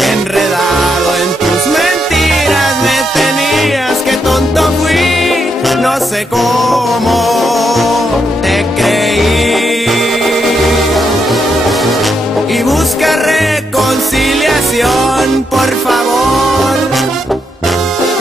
enredado en tus mentiras. Me tenías que tonto fui, no sé cómo te creí. Y busca reconciliación, por favor.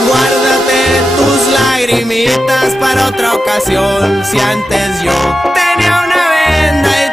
Guárdate tus lagrimitas para otra ocasión. Si antes yo tenía una venda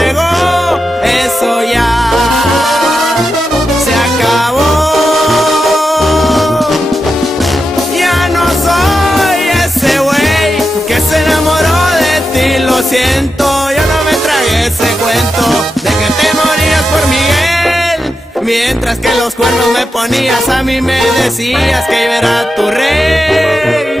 siento, yo no me tragué ese cuento de que te morías por Miguel. Mientras que los cuernos me ponías, a mí me decías que yo era tu rey.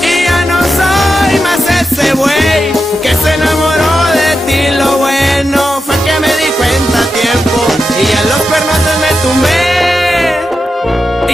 Y ya no soy más ese güey que se enamoró de ti. Lo bueno fue que me di cuenta a tiempo y a los cuernos me tumbé.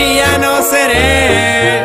Y ya no seré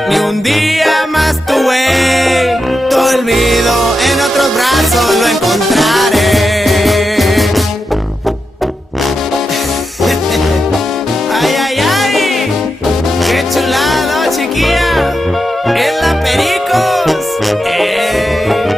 Es la Pericos. Eh.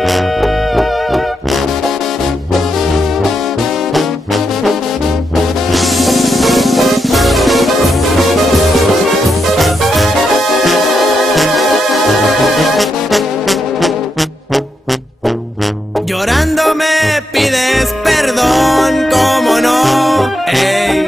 Llorando me pides perdón, como no, ey.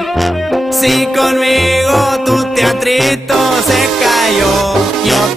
Si conmigo tu teatrito se cayó,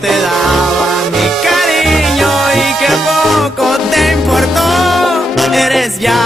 te daba mi cariño y que poco te importó, eres ya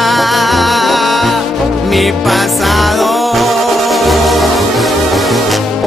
mi pasado.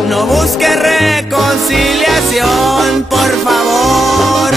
No busques reconciliación, por favor.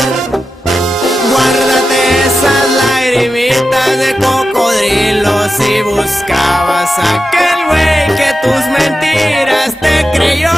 Guárdate esas lagrimitas de cocodrilo si buscabas aquel güey que tus mentiras te creyó.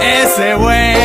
Ese güey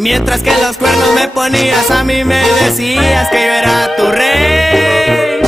Mientras que los cuernos me ponías, a mí me decías que yo era tu rey.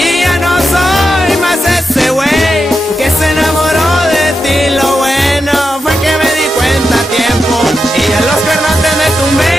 Y ya no soy más ese güey que se enamoró de ti. Lo bueno fue que me di cuenta a tiempo y ya los cuernos te me tumbé.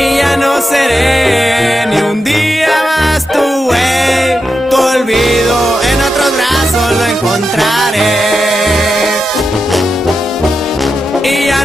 Y ya no seré ni un día más tu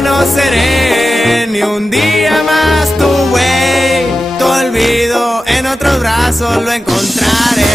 no seré ni un día más tu güey. Tu olvido en otros brazos lo encontraré.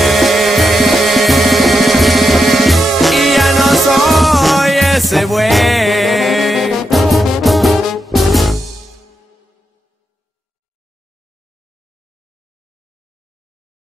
Y ya no soy ese güey